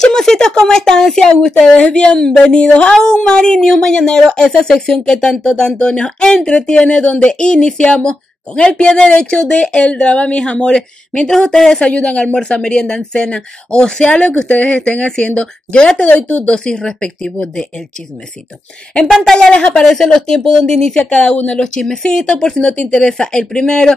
chismositos, ¿cómo están? Sean ustedes bienvenidos a un Marinio Mañanero, esa sección que tanto, tanto nos entretiene, donde iniciamos con el pie derecho de el drama, mis amores. Mientras ustedes ayudan almuerzan, merienda, cena, o sea lo que ustedes estén haciendo, yo ya te doy tus dosis respectivos de el chismecito. En pantalla les aparecen los tiempos donde inicia cada uno de los chismecitos, por si no te interesa el primero,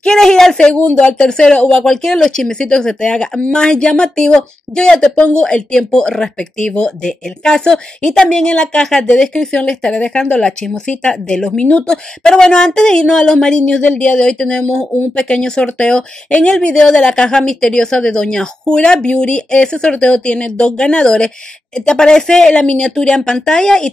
quieres ir al segundo, al tercero o a cualquiera de los chismecitos que se te haga más llamativo, yo ya te pongo el tiempo respectivo del caso y también en la caja de descripción le estaré dejando la chismosita de los minutos. Pero bueno, antes de irnos a los marinos del día de hoy tenemos un pequeño sorteo en el video de la caja misteriosa de Doña Jura Beauty. Ese sorteo tiene dos ganadores. Te aparece la miniatura en pantalla y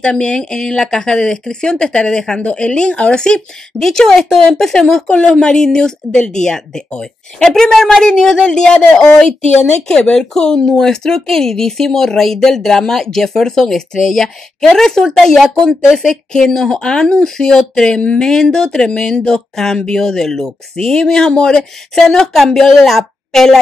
también en la caja de descripción te estaré dejando el link. Ahora sí, dicho esto, empecemos con los Marinius del día de hoy. El primer Marinius del día de hoy tiene que ver con nuestro queridísimo rey del drama Jefferson Estrella, que resulta y acontece que nos anunció tremendo, tremendo cambio de look. Sí, mis amores, se nos cambió la pela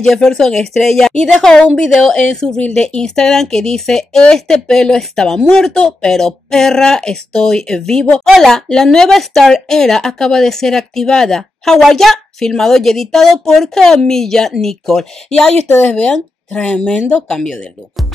Jefferson Estrella y dejó un video en su reel de Instagram que dice este pelo estaba muerto pero perra estoy vivo. Hola la nueva Star Era acaba de ser activada. Hawaii filmado y editado por Camilla Nicole y ahí ustedes vean tremendo cambio de look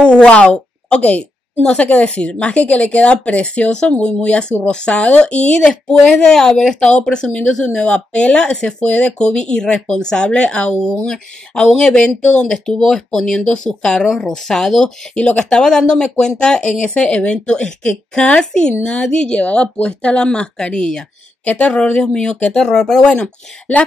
Oh, wow. Okay, no sé qué decir, más que que le queda precioso, muy, muy a su rosado. Y después de haber estado presumiendo su nueva pela, se fue de Kobe irresponsable a un, a un evento donde estuvo exponiendo sus carros rosados. Y lo que estaba dándome cuenta en ese evento es que casi nadie llevaba puesta la mascarilla. Qué terror, Dios mío, qué terror. Pero bueno, las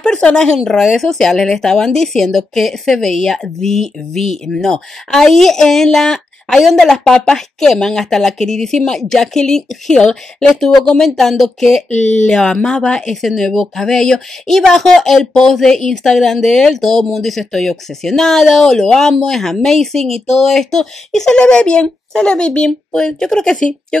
personas en redes sociales le estaban diciendo que se veía divino. Ahí en la Ahí donde las papas queman, hasta la queridísima Jacqueline Hill le estuvo comentando que le amaba ese nuevo cabello. Y bajo el post de Instagram de él, todo el mundo dice estoy obsesionada o lo amo, es amazing y todo esto. Y se le ve bien, se le ve bien. Pues yo creo que sí, yo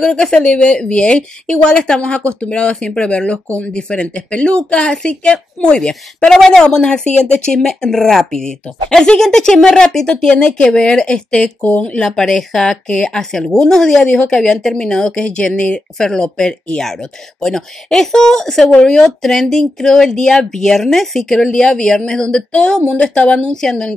creo que se le ve bien. Igual estamos acostumbrados a siempre verlos con diferentes pelucas, así que muy bien. Pero bueno, vámonos al siguiente chisme rapidito. El siguiente chisme rápido tiene que ver este con la pareja que hace algunos días dijo que habían terminado, que es Jennifer Lopez y Aaron. Bueno, eso se volvió trending creo el día viernes, sí creo el día viernes, donde todo el mundo estaba anunciando en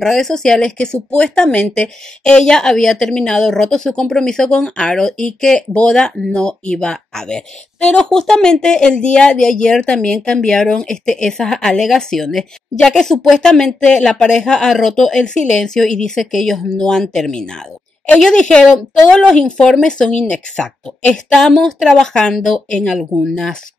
redes sociales que supuestamente ella había terminado, roto su compromiso con Aaron y que boda no iba a haber. Pero justamente el día de ayer también cambiaron este, esas alegaciones, ya que supuestamente la pareja ha roto el silencio y dice que ellos no han terminado. Ellos dijeron, todos los informes son inexactos. Estamos trabajando en algunas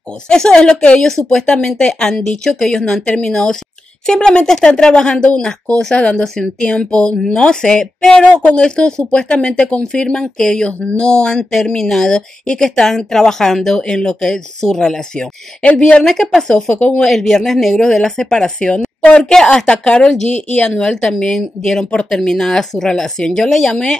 cosas. Eso es lo que ellos supuestamente han dicho, que ellos no han terminado Simplemente están trabajando unas cosas, dándose un tiempo, no sé, pero con esto supuestamente confirman que ellos no han terminado y que están trabajando en lo que es su relación. El viernes que pasó fue como el viernes negro de la separación porque hasta Carol G y Anuel también dieron por terminada su relación. Yo le llamé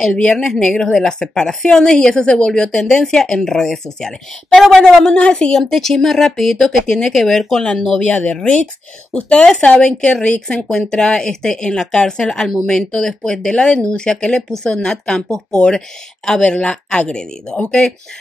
el viernes negro de las separaciones y eso se volvió tendencia en redes sociales. Pero bueno, vámonos al siguiente chisme rapidito que tiene que ver con la novia de Riggs. Ustedes saben que Riggs se encuentra este, en la cárcel al momento después de la denuncia que le puso Nat Campos por haberla agredido. ¿ok?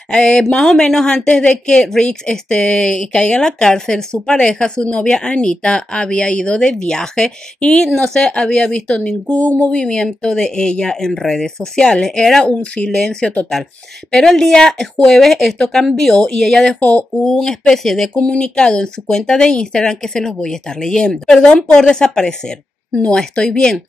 Eh, más o menos antes de que Riggs este, caiga en la cárcel, su pareja, su novia Anita, había ido de viaje y no se había visto ningún movimiento de ella en redes sociales. Era un silencio total. Pero el día jueves esto cambió y ella dejó una especie de comunicado en su cuenta de Instagram que se los voy a estar leyendo. Perdón por desaparecer no estoy bien.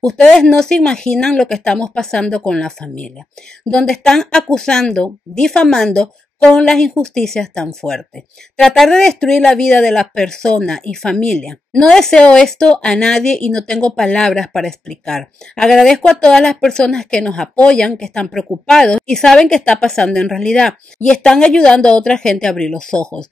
Ustedes no se imaginan lo que estamos pasando con la familia, donde están acusando, difamando con las injusticias tan fuertes. Tratar de destruir la vida de la persona y familia. No deseo esto a nadie y no tengo palabras para explicar. Agradezco a todas las personas que nos apoyan, que están preocupados y saben qué está pasando en realidad y están ayudando a otra gente a abrir los ojos.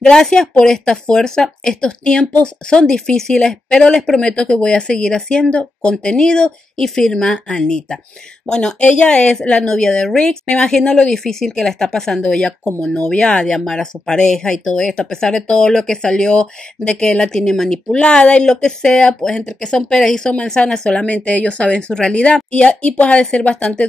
Gracias por esta fuerza. Estos tiempos son difíciles, pero les prometo que voy a seguir haciendo contenido y firma Anita. Bueno, ella es la novia de Rick. Me imagino lo difícil que la está pasando ella como novia de amar a su pareja y todo esto, a pesar de todo lo que salió de que la tiene manipulada y lo que sea, pues entre que son peras y son manzanas, solamente ellos saben su realidad. Y, y pues ha de ser bastante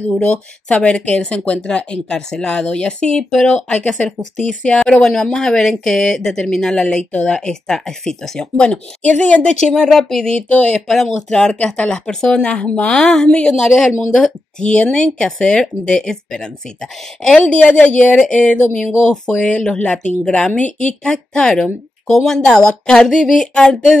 duro saber que él se encuentra encarcelado y así, pero hay que hacer justicia. Pero bueno, vamos a ver en qué determina la ley toda esta situación. Bueno, y el siguiente chisme rapidito es para mostrar que hasta las personas más millonarias del mundo tienen que hacer de esperancita. El día de ayer, el domingo, fue los Latin Grammy y captaron cómo andaba Cardi B antes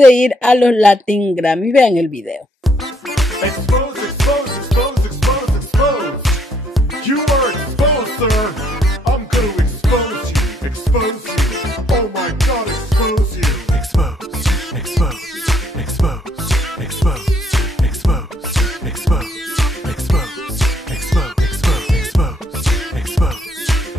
de ir a los Latin Grammy. Vean el video.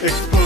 Explode.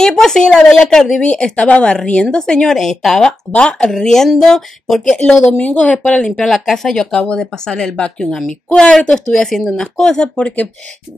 Y pues sí, la bella Cardi B estaba barriendo, señores, estaba barriendo, porque los domingos es para limpiar la casa. Yo acabo de pasar el vacuum a mi cuarto, estuve haciendo unas cosas, porque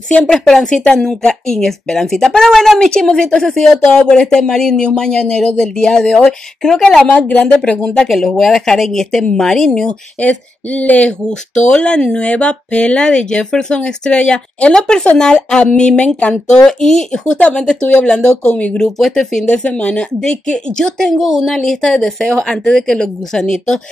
siempre esperancita, nunca inesperancita. Pero bueno, mis chimositos, eso ha sido todo por este Marine News mañanero del día de hoy. Creo que la más grande pregunta que los voy a dejar en este Marine News es, ¿les gustó la nueva pela de Jefferson Estrella? En lo personal, a mí me encantó y justamente estuve hablando con mi grupo este fin de semana de que yo tengo una lista de deseos antes de que los gusanitos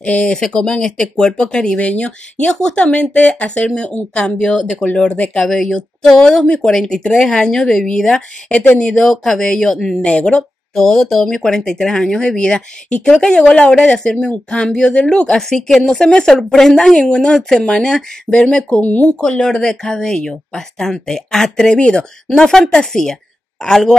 eh, se coman este cuerpo caribeño y es justamente hacerme un cambio de color de cabello. Todos mis 43 años de vida he tenido cabello negro, todo, todos mis 43 años de vida y creo que llegó la hora de hacerme un cambio de look, así que no se me sorprendan en unas semanas verme con un color de cabello bastante atrevido, no fantasía, algo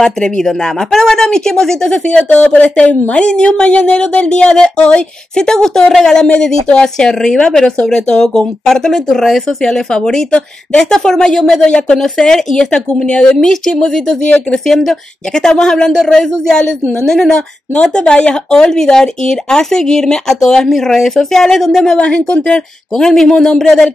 atrevido nada más. Pero bueno, mis chimositos, ha sido todo por este Marinium Mañanero del día de hoy. Si te gustó, regálame dedito hacia arriba, pero sobre todo compártelo en tus redes sociales favoritos. De esta forma yo me doy a conocer y esta comunidad de mis chimositos sigue creciendo. Ya que estamos hablando de redes sociales, no, no, no, no, no te vayas a olvidar ir a seguirme a todas mis redes sociales donde me vas a encontrar con el mismo nombre del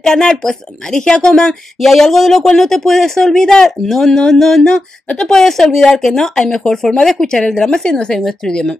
canal, pues Marigia Coman. Y hay algo de lo cual no te puedes olvidar. No, no, no, no, no te puedes olvidar que no hay mejor forma de escuchar el drama si no es en nuestro idioma.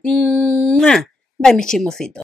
Bye, mis chismositos.